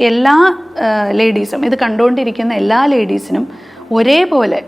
എല്ലാ ലേഡീസും ഇത് കണ്ടുകൊണ്ടിരിക്കുന്ന എല്ലാ ലേഡീസിനും ഒരേപോലെ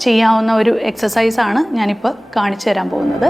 ചെയ്യാവുന്ന ഒരു എക്സസൈസാണ് ഞാനിപ്പോൾ കാണിച്ചു തരാൻ പോകുന്നത്.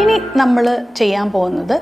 ഇനി നമ്മൾ ചെയ്യാൻ പോകുന്നത്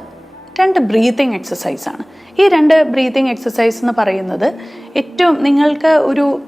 രണ്ട് ബ്രീത്തിങ് എക്സസൈസാണ് ഈ രണ്ട് ബ്രീത്തിങ് എക്സസൈസ് എന്ന് പറയുന്നത് ഏറ്റവും നിങ്ങൾക്ക് ഒരു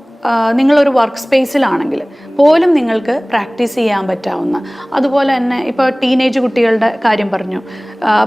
നിങ്ങളൊരു വർക്ക് സ്പേസിലാണെങ്കിൽ പോലും നിങ്ങൾക്ക് പ്രാക്ടീസ് ചെയ്യാൻ പറ്റാവുന്ന അതുപോലെ തന്നെ ഇപ്പോൾ ടീനേജ് കുട്ടികളുടെ കാര്യം പറഞ്ഞു.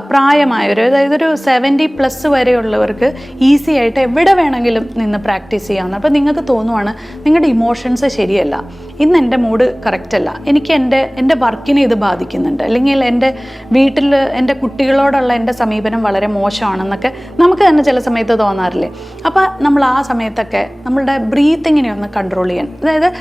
പ്രായമായവർ അതായത് ഒരു സെവന്റി പ്ലസ് വരെയുള്ളവർക്ക് ഈസി ആയിട്ട് എവിടെ വേണമെങ്കിലും നിന്ന് പ്രാക്ടീസ് ചെയ്യാവുന്ന. അപ്പോൾ നിങ്ങൾക്ക് തോന്നുവാണ് നിങ്ങളുടെ ഇമോഷൻസ് ശരിയല്ല. ഇന്ന് എന്റെ മൂഡ് കറക്റ്റ് അല്ല. എനിക്ക് എന്റെ എന്റെ വർക്കിനെ ഇത് ബാധിക്കുന്നുണ്ട്. അല്ലെങ്കിൽ എന്റെ വീട്ടിൽ എന്റെ കുട്ടികളോടുള്ള എന്റെ സമീപനം വളരെ മോശമാണെന്നൊക്കെ നമുക്ക് തന്നെ ചില സമയത്ത് തോന്നാറില്ലേ? അപ്പോൾ നമ്മൾ ആ സമയത്തൊക്കെ നമ്മളുടെ ബ്രീത്തിങ്ങിനെ ഒന്ന് കൺട്രോൾ ചെയ്യാൻ. അതായത്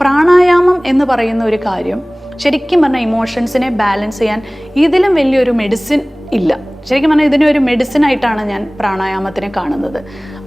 പ്രാണായാമം എന്ന് പറയുന്ന ഒരു കാര്യം ശരിക്കും പറഞ്ഞാൽ ഇമോഷൻസിനെ ബാലൻസ് ചെയ്യാൻ ഇതിലും വലിയൊരു മെഡിസിൻ ഇല്ല. ശരിക്കും പറഞ്ഞാൽ ഇതിനെ ഒരു മെഡിസിൻ ആയിട്ടാണ് ഞാൻ പ്രാണായാമത്തിനെ കാണുന്നത്.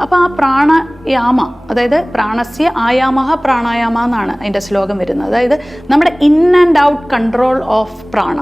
അപ്പോൾ ആ പ്രാണയാമ അതായത് പ്രാണസ്യ ആയാമഹ പ്രാണായാമ എന്നാണ് അതിന്റെ ശ്ലോകം വരുന്നത്. അതായത് നമ്മുടെ in and out control of prana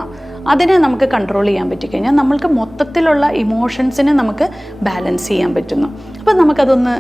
അതിനെ നമുക്ക് കൺട്രോൾ ചെയ്യാൻ പറ്റിക്കഴിഞ്ഞാൽ നമ്മൾക്ക് മൊത്തത്തിലുള്ള ഇമോഷൻസിനെ നമുക്ക് ബാലൻസ് ചെയ്യാൻ പറ്റുന്നു. അപ്പോൾ നമുക്കതൊന്ന്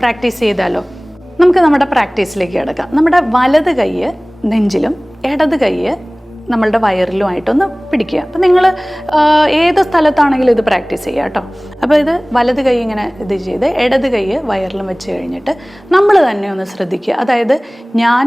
പ്രാക്ടീസ് ചെയ്താലോ? നമുക്ക് നമ്മുടെ പ്രാക്ടീസിലേക്ക് കിടക്കാം. നമ്മുടെ വലത് കൈ നെഞ്ചിലും ഇടത് കൈ നമ്മളുടെ വയറിലുമായിട്ടൊന്ന് പിടിക്കുക. അപ്പം നിങ്ങൾ ഏത് സ്ഥലത്താണെങ്കിലും ഇത് പ്രാക്ടീസ് ചെയ്യുക കേട്ടോ. അപ്പോൾ ഇത് വലത് കൈ ഇങ്ങനെ ഇത് ചെയ്ത് ഇടത് കൈ വയറിലും വെച്ച് കഴിഞ്ഞിട്ട് നമ്മൾ തന്നെ ഒന്ന് ശ്രദ്ധിക്കുക. അതായത് ഞാൻ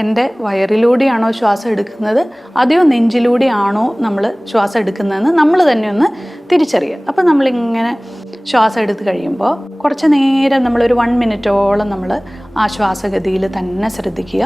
എന്റെ വയറിലൂടെയാണോ ശ്വാസം എടുക്കുന്നത് അതെയോ നെഞ്ചിലൂടെയാണോ നമ്മൾ ശ്വാസം എടുക്കുന്നതെന്ന് നമ്മൾ തന്നെ ഒന്ന് തിരിച്ചറിയുക. അപ്പോൾ നമ്മളിങ്ങനെ ശ്വാസം എടുത്ത് കഴിയുമ്പോൾ കുറച്ച് നേരം നമ്മളൊരു വൺ മിനിറ്റോളം നമ്മൾ ആ ശ്വാസഗതിയിൽ തന്നെ ശ്രദ്ധിക്കുക.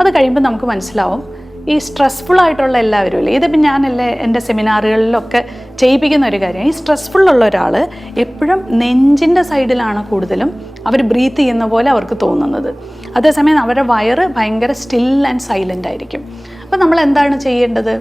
അത് കഴിയുമ്പോൾ നമുക്ക് മനസ്സിലാവും ഈ സ്ട്രെസ്ഫുൾ ആയിട്ടുള്ള എല്ലാവരും അല്ലേ? ഇതിപ്പോൾ ഞാനല്ലേ എന്റെ സെമിനാറുകളിലൊക്കെ ചെയ്യിപ്പിക്കുന്ന ഒരു കാര്യമാണ് ഈ സ്ട്രെസ്ഫുൾ ഉള്ള ഒരാൾ എപ്പോഴും നെഞ്ചിന്റെ സൈഡിലാണ് കൂടുതലും അവർ ബ്രീത്ത് ചെയ്യുന്ന പോലെ അവർക്ക് തോന്നുന്നത്. അതേസമയം അവരുടെ വയറ് ഭയങ്കര സ്റ്റിൽ ആൻഡ് സൈലന്റ് ആയിരിക്കും. അപ്പോൾ നമ്മൾ എന്താണ് ചെയ്യേണ്ടത്?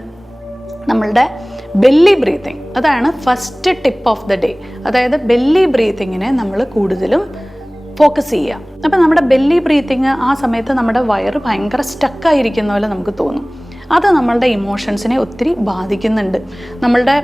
നമ്മളുടെ ബെല്ലി ബ്രീത്തിങ് അതാണ് first tip of the day അതായത് ബെല്ലി ബ്രീത്തിങ്ങിനെ നമ്മൾ കൂടുതലും ഫോക്കസ് ചെയ്യുക. അപ്പം നമ്മുടെ ബെല്ലി ബ്രീത്തിങ് ആ സമയത്ത് നമ്മുടെ വയറ് ഭയങ്കര സ്റ്റക്കായിരിക്കുന്ന പോലെ നമുക്ക് തോന്നും. അത് നമ്മളുടെ ഇമോഷൻസിനെ ഒത്തിരി ബാധിക്കുന്നുണ്ട്. നമ്മളുടെ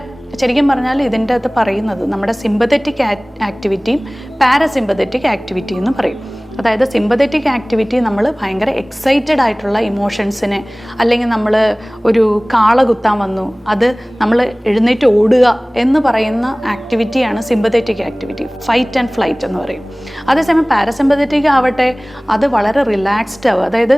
ശരിക്കും പറഞ്ഞാൽ ഇതിന്റെ അകത്ത് പറയുന്നത് നമ്മുടെ സിമ്പതറ്റിക് ആക്ടിവിറ്റിയും പാരസിമ്പതറ്റിക് ആക്ടിവിറ്റി എന്ന് പറയും. അതായത് സിമ്പതറ്റിക് ആക്ടിവിറ്റി നമ്മൾ ഭയങ്കര എക്സൈറ്റഡ് ആയിട്ടുള്ള ഇമോഷൻസിനെ അല്ലെങ്കിൽ നമ്മൾ ഒരു കാള കുത്താൻ വന്നു അത് നമ്മൾ എഴുന്നേറ്റ് ഓടുക എന്ന് പറയുന്ന ആക്ടിവിറ്റിയാണ് sympathetic activity fight and flight എന്ന് പറയും. അതേസമയം പാരസിമ്പതറ്റിക് ആവട്ടെ അത് വളരെ റിലാക്സ്ഡ് ആവുക. അതായത്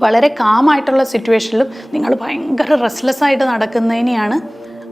വളരെ കാമായിട്ടുള്ള സിറ്റുവേഷനിലും നിങ്ങൾ ഭയങ്കര റെസ്ലെസ് ആയിട്ട് നടക്കുന്നതിനെയാണ്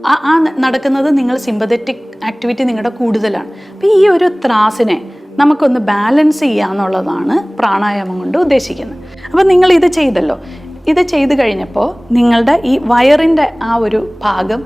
ആ നടക്കുന്നത് നിങ്ങൾ സിമ്പതറ്റിക് ആക്ടിവിറ്റി നിങ്ങളുടെ കൂടുതലാണ്. അപ്പോൾ ഈ ഒരു ത്രാസിനെ നമുക്കൊന്ന് ബാലൻസ് ചെയ്യാന്നുള്ളതാണ് പ്രാണായാമം കൊണ്ട് ഉദ്ദേശിക്കുന്നത്. അപ്പോൾ നിങ്ങൾ ഇത് ചെയ്തല്ലോ. ഇത് ചെയ്തു കഴിഞ്ഞപ്പോൾ നിങ്ങളുടെ ഈ വയറിന്റെ ആ ഒരു ഭാഗം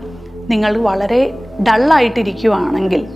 നിങ്ങൾ വളരെ ഡള്ളായിട്ടിരിക്കുവാണെങ്കിൽ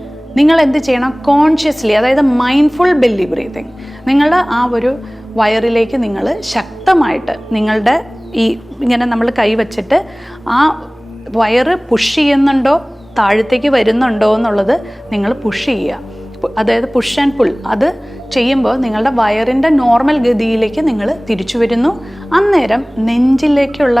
നിങ്ങൾ എന്ത് ചെയ്യണം? കോൺഷ്യസ്ലി അതായത് മൈൻഡ്ഫുൾ ബെല്ലി ബ്രീതിങ് നിങ്ങളുടെ ആ ഒരു വയറിലേക്ക് നിങ്ങൾ ശക്തമായിട്ട് നിങ്ങളുടെ ഈ ഇങ്ങനെ നമ്മൾ കൈവച്ചിട്ട് ആ വയറ് പുഷ് ചെയ്യുന്നുണ്ടോ? താഴത്തേക്ക് വരുന്നുണ്ടോ എന്നുള്ളത് നിങ്ങൾ പുഷ് ചെയ്യുക. അതായത് പുഷ് ആൻഡ് പുൾ അത് ചെയ്യുമ്പോൾ നിങ്ങളുടെ വയറിന്റെ നോർമൽ ഗതിയിലേക്ക് നിങ്ങൾ തിരിച്ചു വരുന്നു. അന്നേരം നെഞ്ചിലേക്കുള്ള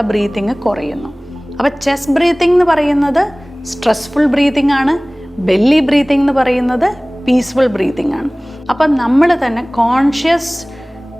ബ്രീത്തിങ് കുറയുന്നു. അപ്പോൾ ചെസ്റ്റ് ബ്രീത്തിങ് എന്ന് പറയുന്നത് സ്ട്രെസ്ഫുൾ ബ്രീത്തിങ് ആണ്. ബെല്ലി ബ്രീത്തിങ് എന്ന് പറയുന്നത് പീസ്ഫുൾ ബ്രീത്തിങ് ആണ്. അപ്പം നമ്മൾ തന്നെ conscious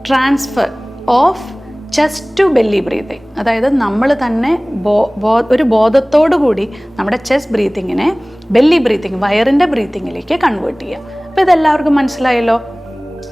transfer of chest to belly breathing അതായത് നമ്മൾ തന്നെ ബോ ബോ- ഒരു ബോധത്തോടു കൂടി നമ്മുടെ ചെസ്റ്റ് ബ്രീത്തിങ്ങിനെ ബെല്ലി ബ്രീത്തിങ് വയറിന്റെ ബ്രീത്തിങ്ങിലേക്ക് കൺവേർട്ട് ചെയ്യുക. അപ്പോൾ ഇതെല്ലാവർക്കും മനസ്സിലായല്ലോ?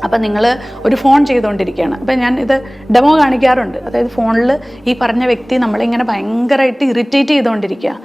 അപ്പം നിങ്ങൾ ഒരു ഫോൺ ചെയ്തുകൊണ്ടിരിക്കുകയാണ്. അപ്പം ഞാൻ ഇത് ഡെമോ കാണിക്കാറുണ്ട്. അതായത് ഫോണിൽ ഈ പറഞ്ഞ വ്യക്തി നമ്മളിങ്ങനെ ഭയങ്കരമായിട്ട് ഇറിറ്റേറ്റ് ചെയ്തുകൊണ്ടിരിക്കുക.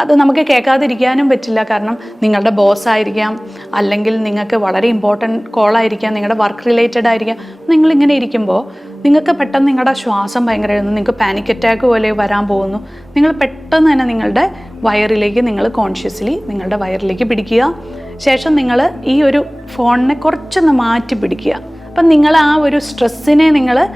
അത് നമുക്ക് കേൾക്കാതിരിക്കാനും പറ്റില്ല. കാരണം നിങ്ങളുടെ ബോസ് ആയിരിക്കാം അല്ലെങ്കിൽ നിങ്ങൾക്ക് വളരെ ഇമ്പോർട്ടന്റ് കോളായിരിക്കാം നിങ്ങളുടെ വർക്ക് റിലേറ്റഡ് ആയിരിക്കാം. നിങ്ങളിങ്ങനെ ഇരിക്കുമ്പോൾ നിങ്ങൾക്ക് പെട്ടെന്ന് നിങ്ങളുടെ ശ്വാസം ഭയങ്കര നിങ്ങൾക്ക് പാനിക് അറ്റാക്ക് പോലെ വരാൻ പോകുന്നു. നിങ്ങൾ പെട്ടെന്ന് തന്നെ നിങ്ങളുടെ വയറിലേക്ക് നിങ്ങൾ കോൺഷ്യസ്ലി നിങ്ങളുടെ വയറിലേക്ക് പിടിക്കുക. ശേഷം നിങ്ങൾ ഈ ഒരു ഫോണിനെ കുറച്ചൊന്ന് മാറ്റി പിടിക്കുക. അപ്പം നിങ്ങൾ ആ ഒരു സ്ട്രെസ്സിനെ നിങ്ങൾ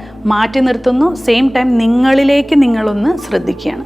മാറ്റി നിർത്തുന്നു. സെയിം ടൈം നിങ്ങളിലേക്ക് നിങ്ങളൊന്ന് ശ്രദ്ധിക്കുകയാണ്.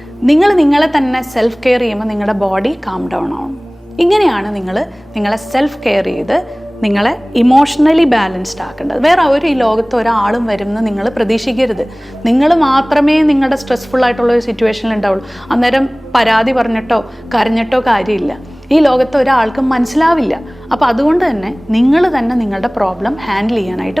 നിങ്ങൾ നിങ്ങളെ തന്നെ സെൽഫ് കെയർ ചെയ്യുമ്പോൾ നിങ്ങളുടെ ബോഡി കാം ഡൗൺ ആവും. ഇങ്ങനെയാണ് നിങ്ങൾ നിങ്ങളെ സെൽഫ് കെയർ ചെയ്ത് നിങ്ങളെ ഇമോഷണലി ബാലൻസ്ഡ് ആക്കേണ്ടത്. വേറെ ഒരു ഈ ലോകത്ത് ഒരാളും വരുമെന്ന് നിങ്ങൾ പ്രതീക്ഷിക്കരുത്. നിങ്ങൾ മാത്രമേ നിങ്ങളുടെ സ്ട്രെസ്ഫുൾ ആയിട്ടുള്ള ഒരു സിറ്റുവേഷനിൽ ഉണ്ടാവുള്ളൂ. അന്നേരം പരാതി പറഞ്ഞിട്ടോ കരഞ്ഞിട്ടോ കാര്യമില്ല. ഈ ലോകത്ത് ഒരാൾക്കും മനസ്സിലാവില്ല. അപ്പോൾ അതുകൊണ്ട് തന്നെ നിങ്ങൾ തന്നെ നിങ്ങളുടെ പ്രോബ്ലം ഹാൻഡിൽ ചെയ്യാനായിട്ട്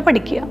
പഠിക്കുക.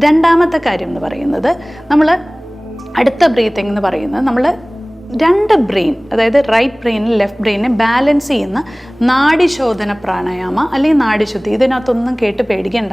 രണ്ടാമത്തെ കാര്യം എന്ന് പറയുന്നത് നമ്മൾ അടുത്ത ബ്രീത്തിങ് എന്ന് പറയുന്നത് നമ്മൾ രണ്ട് ബ്രെയിൻ അതായത് റൈറ്റ് ബ്രെയിനും ലെഫ്റ്റ് ബ്രെയിനെ ബാലൻസ് ചെയ്യുന്ന നാഡിശോധന പ്രാണായാമ അല്ലെങ്കിൽ നാഡിശുദ്ധി. ഇതിനകത്തൊന്നും കേട്ട് പേടിക്കേണ്ട.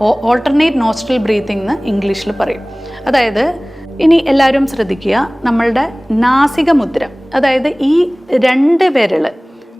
ഓൾട്ടർനേറ്റ് നോസ്ട്രൽ ബ്രീത്തിങ് എന്ന് ഇംഗ്ലീഷിൽ പറയും. അതായത് ഇനി എല്ലാവരും ശ്രദ്ധിക്കുക നമ്മളുടെ നാസിക മുദ്ര അതായത് ഈ രണ്ട് വിരൽ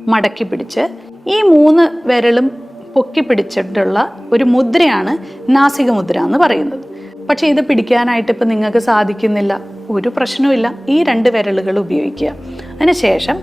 മടക്കി പിടിച്ച് ഈ മൂന്ന് വിരലും പൊക്കി പിടിച്ചിട്ടുള്ള ഒരു മുദ്രയാണ് നാസിക മുദ്ര എന്ന് പറയുന്നത്. പക്ഷേ ഇത് പിടിക്കാനായിട്ട് ഇപ്പം നിങ്ങൾക്ക് സാധിക്കുന്നില്ല. ഒരു പ്രശ്നവുമില്ല. ഈ രണ്ട് വിരലുകൾ ഉപയോഗിക്കുക. അതിനുശേഷം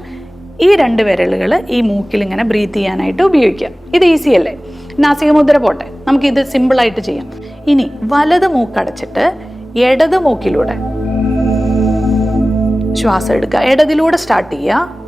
ഈ രണ്ട് വിരലുകൾ ഈ മൂക്കിൽ ഇങ്ങനെ ബ്രീത്ത് ചെയ്യാനായിട്ട് ഉപയോഗിക്കുക. ഇത് ഈസി അല്ലേ? നാസിക മുദ്ര പോട്ടെ. നമുക്കിത് സിമ്പിളായിട്ട് ചെയ്യാം. ഇനി വലത് മൂക്കടച്ചിട്ട് ഇടത് മൂക്കിലൂടെ ശ്വാസം എടുക്കുക. ഇടതിലൂടെ സ്റ്റാർട്ട് ചെയ്യുക.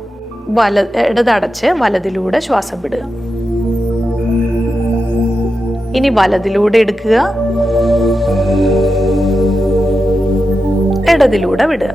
വല ഇടതടച്ച് വലതിലൂടെ ശ്വാസം വിടുക. ഇനി വലതിലൂടെ എടുക്കുക. ഇടതിലൂടെ വിടുക.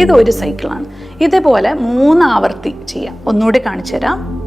ഇത് ഒരു സൈക്കിളാണ്. ഇതേപോലെ മൂന്ന് ആവർത്തി ചെയ്യാം. ഒന്നുകൂടി കാണിച്ചു തരാം.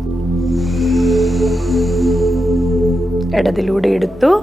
ഇടതിലൂടെ എടുത്തു.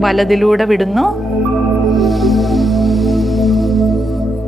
വലതിലൂടെ വിടുന്നു.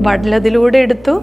വടലതിലൂടെ എടുത്തു.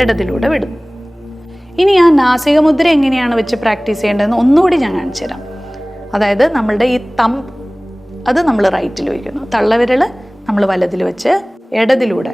ഇടതിലൂടെ വിടുന്നു. ഇനി ആ നാസിക മുദ്ര എങ്ങനെയാണ് വെച്ച് പ്രാക്ടീസ് ചെയ്യേണ്ടതെന്ന് ഒന്നുകൂടി ഞാൻ കാണിച്ചു തരാം. അതായത് നമ്മളുടെ ഈ തം അത് നമ്മൾ റൈറ്റിൽ വയ്ക്കുന്നു തള്ളവിരൽ നമ്മൾ വലതിൽ വെച്ച് ഇടതിലൂടെ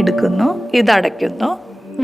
എടുക്കുന്നു ഇതടയ്ക്കുന്നു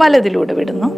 വലതിലൂടെ വിടുന്നു.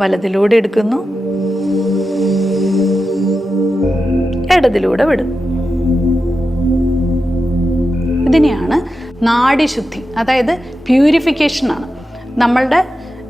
വലതിലൂടെ എടുക്കുന്നു. ഇടതിലൂടെ വിടുന്നു. ഇതിനെയാണ് നാഡിശുദ്ധി അതായത് പ്യൂരിഫിക്കേഷനാണ് നമ്മളുടെ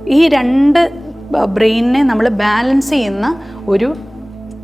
ഈ രണ്ട് ബ്രെയിനിനെ നമ്മൾ ബാലൻസ് ചെയ്യുന്ന ഒരു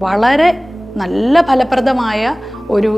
വളരെ നല്ല ഫലപ്രദമായ ഒരു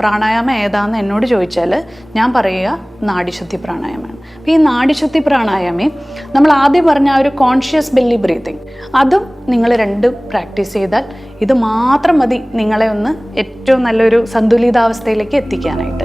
പ്രാണായാമം ഏതാന്ന് എന്നോട് ചോദിച്ചാൽ ഞാൻ പറയുക നാഡിശുദ്ധി പ്രാണായാമമാണ്. അപ്പോൾ ഈ നാഡിശുദ്ധി പ്രാണായാമേ നമ്മൾ ആദ്യം പറഞ്ഞ ആ ഒരു കോൺഷ്യസ് ബെല്ലി ബ്രീതിങ് അതും നിങ്ങൾ രണ്ടും പ്രാക്ടീസ് ചെയ്താൽ ഇത് മാത്രം മതി നിങ്ങളെ ഒന്ന് ഏറ്റവും നല്ലൊരു സന്തുലിതാവസ്ഥയിലേക്ക് എത്തിക്കാനായിട്ട്.